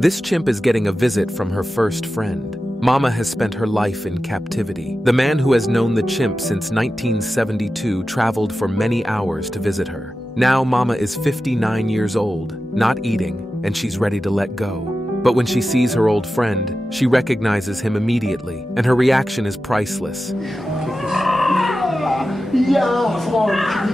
This chimp is getting a visit from her first friend. Mama has spent her life in captivity. The man who has known the chimp since 1972 traveled for many hours to visit her. Now Mama is 59 years old, not eating, and she's ready to let go. But when she sees her old friend, she recognizes him immediately, and her reaction is priceless.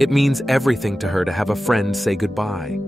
It means everything to her to have a friend say goodbye.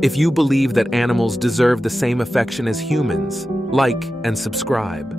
If you believe that animals deserve the same affection as humans, like and subscribe.